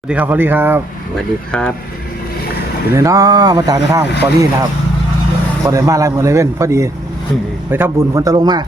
สวัสดีครับฟอรี่ครับสวัสดีครับอยู่ในน้อมาจากในทางฟอรี่นะครับพอเดินมาลายมือเลยเว้นพอดี ไปทำบุญฝนตะลงมา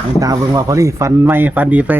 ให้ตาเบิ่งว่าฟอรี่ฟันไม่ฟันดีไป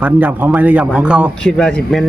ฟันยำของไม่หรือยำของเขาคิดว่าสิเป็น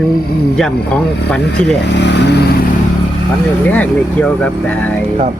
ย่ำของฝันที่แรกฝันแรกเลยเกี่ยวกับแต่ครับ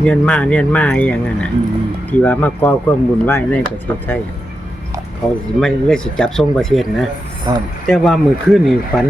เนียนมาเนียนมาอหย่างนั้นน่ะอืมที่ว่ามาก่อความบุญไหวายในประเทศไทยเขาสิไม่เลยสิจับทรงประเทศนะ ครับแต่ว่ามือคืนนี่ฝัน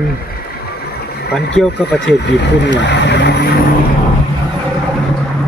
ฝันเกี่ยวกับประเทศญี่ปุ่นว่ะ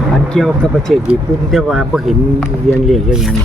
ฝันเกี่ยวกับประเทศญี่ปุ่น แต่ว่าบ่เห็นเรียงเรียกอย่างนั้น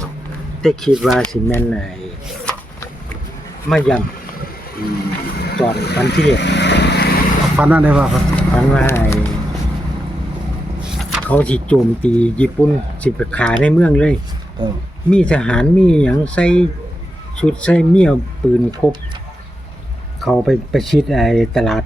แต่คิดว่าสิแม่นไอ้มาย่ำอืมตอนวันที่ฟันนั่นได้ป่ะครับฟันว่าไอ้เขาสิโจมตีญี่ปุ่นสิไปขาในเมืองเลยเออมีทหารมีอย่างใส่ชุดใส่เมี่ยวปืนครบ เขาไปประชิดไอ้ตลาด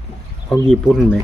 ของญี่ปุ่นไหม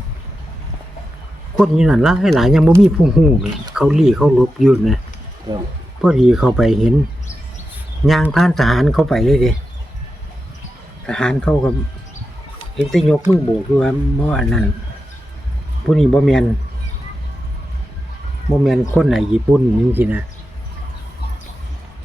คนอยู่นั่นหลายหลายยังบ่มีผู้ฮู้เขาลี่เขาหลบอยู่นะเออพอดีเขาไปเห็นยางผ่านทหารเข้าไปเลยเด้ทหารเขาก็เห็นแต่ยกมือโบกอยู่ว่าบ่อันนั้นผู้นี้บ่แม่นบ่แม่นคนไหนญี่ปุ่นจริงๆนะ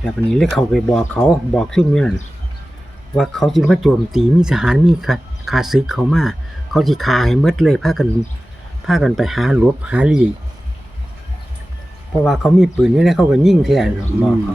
แล้ววันนี้เลยเข้าไปบอกเขาบอกซุ่มอยู่นั่น ว่าเขาสิมาโจมตีมีทหารมีคาคาศึกเขามาเขาสิฆ่าให้หมดเลยพากันพากันไปหาหลบหาหลีเพราะว่าเขามีปืนอยู่แล้วเขาก็ยิ่งแทนบอกเขา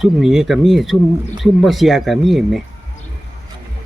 ซุ่มหนี้ก็มีซุ่มซุ่มบ่เสียก็มีแหม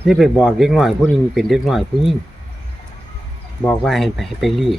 นี่ไปบอกเด็กหน้อยผู้นึงเป็นเด็กหน้อยผู้หญิงบอกว่าให้ไปให้ไปรี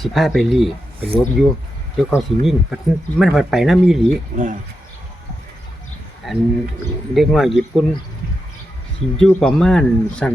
สิพาไปรีไปลบอยู่เดี๋ยวเขาสิยิ่งมันมันผัดไปนะมีหลี อออันเด็กน้อยญี่ปุ่นสิอยู่ประมาณสั้น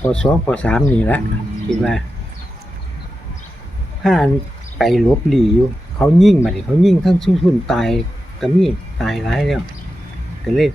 ปสองปสามนี่ละคิดว่าถ้าไปลบหลีอยู่ เขายิงมาดิเขายิงทั้งชุ่นๆตายก็มีตายหลายแล้วก็เลย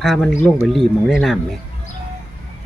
พามันลงไปหลีหมองในน้ำไหม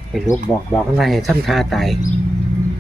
ไปลบบอกบอกกันว่าให้ทำท่าตาย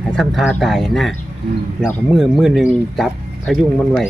ให้ทำท่าตายนะอืมเราก็มือมือหนึ่งจับพยุงมันไว้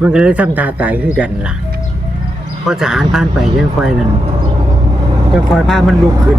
มันก็เลยทำท่าตายคือกันล่ะ พอทหารผ่านไปยังควายนั่นยังควายผ้ามันลุกขึ้น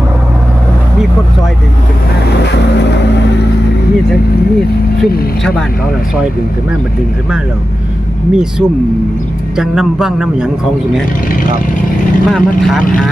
มีคนซอยดึงขึ้นมามีทั้งมีซุ่มชาวบ้านเขาล่ะซอยดึงขึ้นมามันดึงขึ้นมาแล้วมีซุ่มจังน้ำว่างน้ำหยังของอยู่ไหมครับ มามาถามหา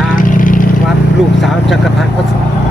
ว่าลูกสาวจักรพรรดิ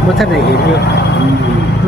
ว่าท่านได้เห็นอยู่อืม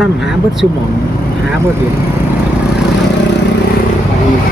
น้ำหาเบิดสุหมองหาเบิดเห็น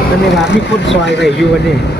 ก็เลยว่ามีคนซอยไว้อยู่วันนี้บั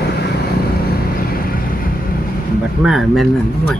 ดมาแม่นนั่นว่า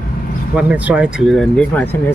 ว่าแม่นซอยถืออันเล็กน้อยท่านนี้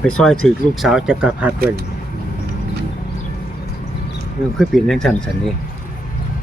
ไปซอยถือลูกสาวจักรพรรดิเพิ่นมันคือเปลี่ยนจังซั่นสันนี่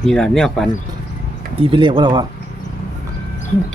นี่ล่ะแนวฝันตีไปเรียกว่าเราวะ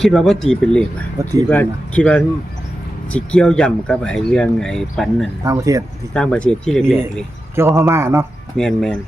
คิดว่าบ่ตีเป็นเลขว่ะบ่ตีคิดว่าเป็นนะ คิดว่าสิเกี่ยวย่ำกับไอ้เรื่องไอ้ฝันนั่นต่างประเทศที่ต่างประเทศที่เล็กๆเลยเกี่ยวกับพม่าเนาะแม่นแม่น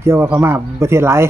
เกี่ยวกับพม่าประเทศหลาย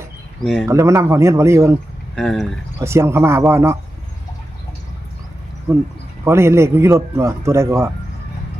แม่นก็เลยมานำของเนียนฟอรี่เบิ่งอ่า เอาเสียงพม่าบ่เนาะ มันพอได้เห็นเลขอยู่ที่รถบ่ตัวใดก็ว่า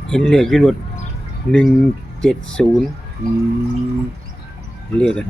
เห็นเลขอยู่รถหนึ่งเจ็ดศูนย์อืมเลขกัน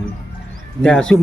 แต่ซุ่ม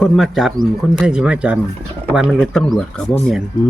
คนมาจับคนไทยที่มาจับว่ามันรถตำรวจกับว่าเมียนอื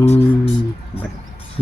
มบัด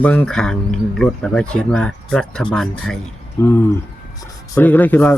เบื้องขางรถแบบว่าเขียนว่ารัฐบาลไทยอืมฟอรี่ก็เลยคิดว่า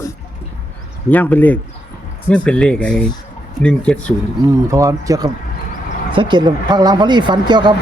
ยังเป็นเลขนี่เป็นเลขไอ้หนึ่งเจ็ดศูนย์อืมเพราะว่าเกี่ยวกับสังเกตว่าภาคหลังพอลี่ฝันเกี่ยวกับ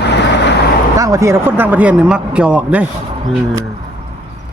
ต่างประเทศแล้วคนต่างประเทศเนี่ยมักเกี่ยวออกได้อืม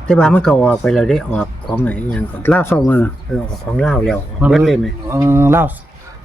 แต่ว่ามันก็ออกไปแล้วได้ออกของไหนยังก่อนลาวซ่อมมันน่ะเออออกของเล่าวแล้วเบิดเลยไหมเออลาว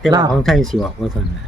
แต่ว่าลาวของไทยสิออกว่าส่วนน่ะ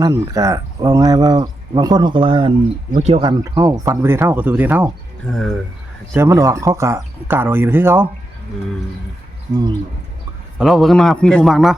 นั่นก็ว่าไงว่าบางคนเขาก็ว่าอันบ่เกี่ยวกันเฮาฝันประเทศเฮาก็คือประเทศเฮาเออแต่มันออกเขาก็กล้าดออกอยู่คือเขาอืมอืมเราเบิ่งนะครับมีผู้มักเนาะ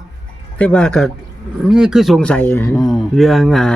แต่ว่าก็นี่คือสงสัยอืม เรื่องไอ้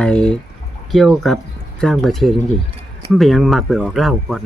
เกี่ยวกับ สร้างประเทศจริงๆมันเป็นหยังมักไปออกเหล่าก่อน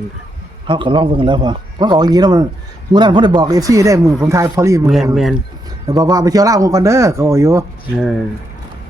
เขาก็ลองเบิ่งแล้วพอมันก็ออกอย่างนี้แล้วมันมื้อนั้นผมได้บอก FC ได้มื้อผมทายพอลี่มื้อแมนั้นนแมนแต่บอกว่าไปเที่ยวลาวก่อนเด้อเขาบอกอยู่เออ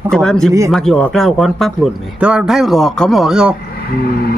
มันก็แต่ว่ามันสิออกทีนี้มักสิออกเหล่าก่อนปั๊บหล่นไหมแต่ว่าไทยมันก็ออกเขามาบอกคือเขาอืม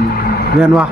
เรียนว่า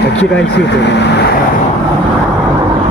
แต่คิดว่าชื่อตัวนี้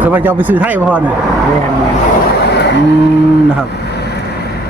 คือว่าจะเอาไปซื้อไทยบ่พอเนี่ยแมนแมนอืมนะครับ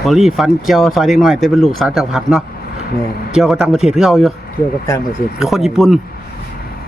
พอลี่ฝันเกี่ยวซอยเด็กน้อยแต่เป็นลูกสาวจักรพรรดิเนาะ แมนเกี่ยวกับต่างประเทศคือเขาอยู่เกี่ยวกับต่างประเทศคือคนญี่ปุ่น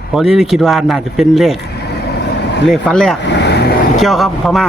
พอลี่เลยคิดว่าน่าจะเป็นเลข เลขฟันแรกที่เกี่ยวครับพม่า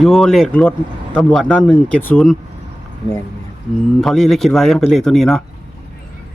อยู่เลขรถตำรวจนั่นหนึ่งเจ็ดศูนย์แม่นอืมพอลี่เลยคิดว่ายังเป็นเลขตัวนี้เนาะ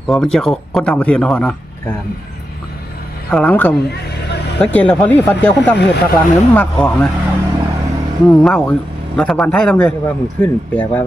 เพราะว่ามันเกี่ยวกับคนต่างประเทศเนาะพ่อเนาะๆครับข้างหลังกับสังเกตแล้วพอลี่ฟันเกี่ยวคนต่างประเทศข้างหลังเนี่ยมันมักออกนะอืมมักออกรัฐบาลไทยทำเลยเรียกว่ามันขึ้นแปลว่า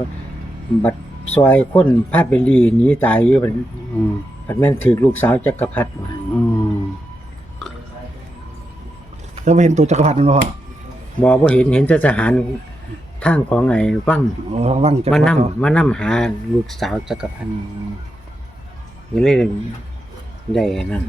บัด ซอยคนพาดเบลีหนีตายอยู่มันอืมมันแม่นถือลูกสาวจักรพรรดิมาอืมแล้วไปเห็นตัวจักรพรรดิมันบ่พ่อบ่บ่เห็นเห็นแต่ทหารทางของไอ้วังโอ้ว่างจักรพรมารดินำมานำหาลูกสาวจักรพรรดิก็เลยได้อันนั่น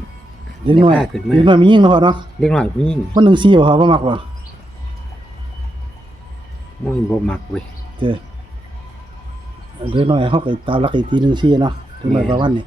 เล็กน้อยได้ขึ้นมา เล็กน้อยมียิ่งเนาะพ่อเนาะเล็กน้อยผู้หญิงมันหนึ่งซี่บ่พ่อบ่มักบ่มึงบ่มักเว้ยเจ้ เล็กน้อยเขาก็ตามหลักอีกทีหนึ่งซี่เนาะถึงหน่อยประวันนี่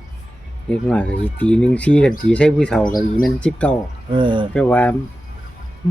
เล็กน้อยก็สิตีหนึงซีกันสีใส่ผู้เฒ่าก็อีแม่น19เออแต่ว่า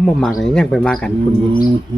บ่มักก็ยังไปมากันคุคุณณอยู่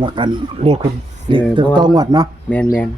มักกันเรียกคุณเรียกเออตัวเพราะว่าต้องวัดเนาะแม่น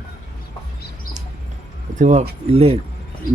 ถือว่าเลข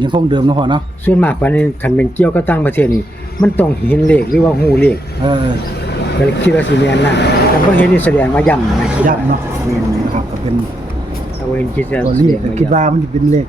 ยังคงเดิมเนาะพ่อเนาะๆส่วนมากปานนี้คันเป็นเกี่ยวกับต่างประเทศนี่มันต้องเห็นเลขหรือว่าฮู้เลขเออก็เลยคิดว่าสิแม่นนะแต่บ่เห็นนี่แสดงว่าย่ำนะยักษ์เนาะแม่นนะครับก็เป็น ๆถ้าบ่เห็นคิดว่าตัวแสนี้ดงก็ว่าคิดว่ามันจะเป็นเลข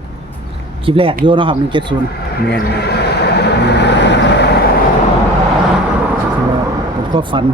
คลิปแรกอยู่เนาะครับหนึ่งเจ็ดศูนย์แม่นคือว่าเป็นก็ฟัน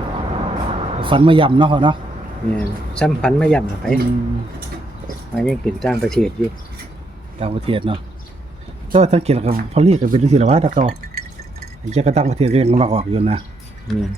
ฟันมายำเนาะพ่อเนาะแม่นซ้ำพันมาย่ำล่ะไปอืมมันยังเป็นต่างประเทศอยู่ต่างประเทศเนาะก็สังเกตกับพอเรียกกันเป็นสิ่งละว่าตะเกาไอ้เจ้าก็ต่างประเทศก็ยังมาออกอยู่นะแม่น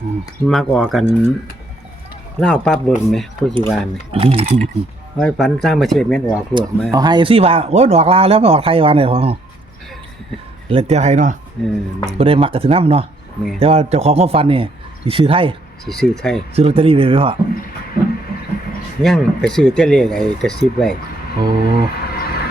อืมมันมากออกกันลาวปั๊บโดนไหมผู้สิว่าไหม ไว้ฝันต่างประเทศแม่นออกรวดมาเอาไฮเอฟซีว่าโอ้ยออกลาวแล้วไปออกไทยวันไหนพอเลยเตี้ยไทยเนาะเออแม่นก็ได้มักกับถึงน้ำเนาะแม่นแต่ว่าเจ้าของความฝันนี่สิซื้อไทยสิซื้อไทยซื้อลอตเตอรี่ไปไหมพ่อยังไปซื้อแต่เลขไอ้กระซิบไว้โอ้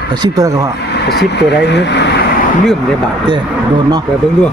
กระชิบตัวแล้วก็พ่อกระซิบตัวใดนึกลืมได้บาทเจ้โดนเนาะไปเบิ่งดู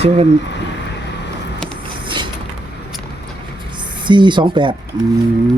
ซื้อเป็น สี่สองแปดอื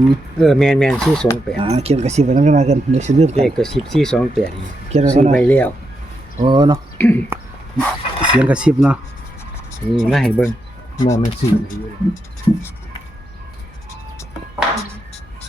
มเออแม่นแม่นที่สองแปดอ่าเขียนกระชิบไว้น้ำกันกันเดี๋ยวสิลืมเลกันขกระซิบที่สองแปดนี่เขียนไว้ซื้อก่อนไปนะแล้วโอ้เนาะ เสียงกระชิบเนาะนี่มาให้เบิ่งว่ามันซื้ออยู่เลย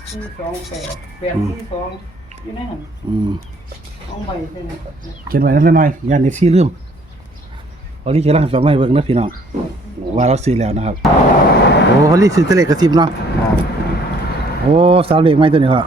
สี่สองแปดแปดสี่สองอยู่ในหันอืมสองใบใช่ไหมเขียนไว้น้ำหน่อยๆอย่าเนฟซี่ลืม พอลี่กำลังจะไม่เบิ่งนะพี่น้องว่าเราซื้อแล้วนะครับ โอ้พอลี่ซื้อทะเลกระชิบเนาะโอ้สาวเล็กไหมตัวนี้พ่อ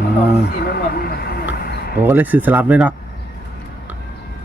อ่าสี่ไม่หมดนี่โอ้ก็เลยซื้อสลับเลยเนาะ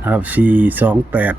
ครับสี่สองแปด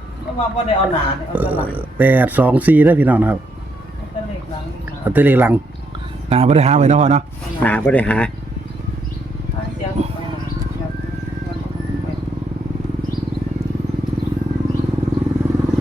แปดสองสี่ได้พี่น้องนะครับเอาตะเล็กหลังนาเลขหลังหนาไม่ได้หาไว้นะพ่อเนาะหนาบ่ได้หา หาเสียงออกไปหน่อยครับมันต้องไป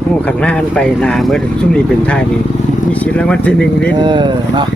โอ้ ข้างหน้าอันไปหนาเมื่อซุ่มนี้เป็นท่ายนี่มีสิทธิ์รางวัลที่หนึ่งเด้เออเนาะ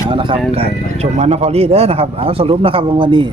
เอานะครับเออได้ชมมันนะพอลี่เด้อนะครับเอาสรุปนะครับวันนี้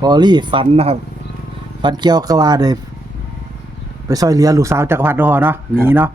พอลี่ฝันนะครับ ฝันเกี่ยวกับว่าเลยไปซอยเหลียลูกสาวจักรพรรดิเนาะพ่อเนาะหนีเนาะ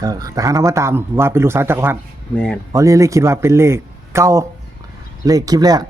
ก็ทหารทำมาตามว่าเป็นลูกสาวจักรพรรดิแม่นพอลี่เลยคิดว่าเป็นเลขเก้าเลขคลิปแรก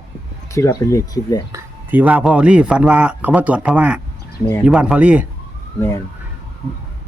คิดว่าเป็นเลขคลิปแรกที่ว่าพอลี่ฝันว่าเขามาตรวจพม่าแม่นอยู่บ้านพอลี่แม่น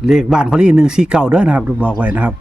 เลขบ้านพอลี่หนึ่งสี่เก้าเด้อนะครับบอกไว้นะครับ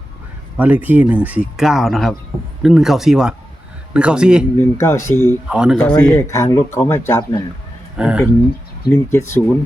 ว่าเลขที่หนึ่งสี่เก้านะครับหนึ่งหนึ่งเก้าสี่วะหนึ่งเก้าสี่ หนึ่งเก้าสี่อ๋อ194 แต่ว่าเลขทางรถเขามาจับนั่นเออมันเป็นหนึ่งเจ็ดศูนย์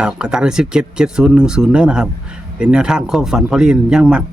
ครับกระตันสิบเจ็ดเจ็ดศูนย์หนึ่งศูนย์เด้อนะครับ เป็นแนวทางความฝันพอลี่ยังมัก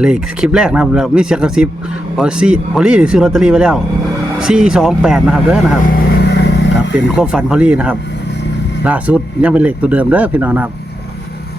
เลขคลิปแรกนะครับแล้วมีเสียงกระซิบพอซี่พอลี่ได้ซื้อลอตเตอรี่ไว้แล้วสี่สองแปดนะครับเด้อนะครับครับเป็นความฝันพอลี่นะครับล่าสุดยังเป็นเลขตัวเดิมเด้อพี่น้องนะครับ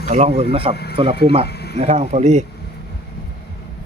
ก็ลองเบิ่งนะครับสำหรับผู้มักในทางพอลี่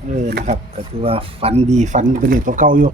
เออนะครับ ก็คือว่าฝันดีฝันเป็นเลขตัวเก่าอยู่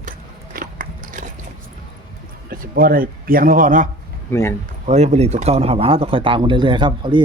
ก็สิบ่ได้เปลียงเนาะพ่อเนาะแม่นเพราะยังเป็นเลขตัวเก่านะครับเอาต้องคอยตามกันเรื่อยๆครับพอลี่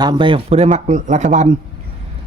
ตามไปผู้ได้มักรัฐบาล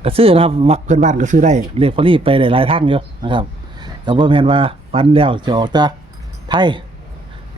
ก็ซื้อนะครับ มักเพื่อนบ้านก็ซื้อได้เรียกพอลี่ไปได้หลายทางอยู่นะครับแต่ว่าแม่นว่าฟันแล้วจะออกจะไทย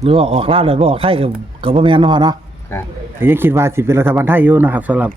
หรือว่าออกลาวเลยบ่ออกไทยกับกับบ่แม่นเนาะพ่อเนาะ ครับแต่ยังคิดว่าสิเป็นรัฐบาลไทยอยู่นะครับสำหรับ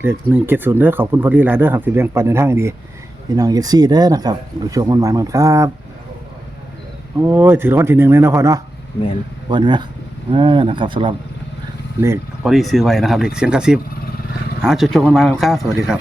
เลขหนึ่งเจ็ดศูนย์เด้อขอบคุณพอลี่หลายเด้อครับที่แบ่งปันในทางดีพี่น้องเอฟซีเด้อนะครับดูชมมันมากันครับ โอ้ยถือรางวัลที่หนึ่งเลยนะพ่อเนาะแม่นวันนี้นะเออนะครับสำหรับเลขพอดีซื้อไว้นะครับเลขเสียงกระซิบหาจุดชมกันมาแล้วครับ สวัสดีครับ